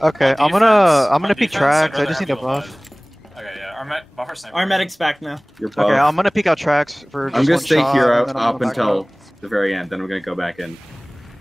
Okay, I'm gonna I'm gonna peek tracks. I just need a buff. Okay, yeah. Our buff sniper. Our medic's back now. You're. Okay, I'm gonna pick out tracks for. I'm gonna stay here up, up until out. the very end. Then we're gonna go back in.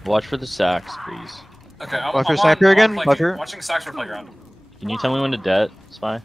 Watch for the sacks, please. Okay, I'm, Watch I'm your sniper again, watch here. Watching sacks for playground. Can you tell me when to debt, Spy?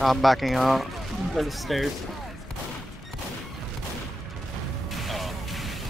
I'm backing out. By the stairs. Oh.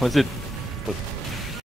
Was it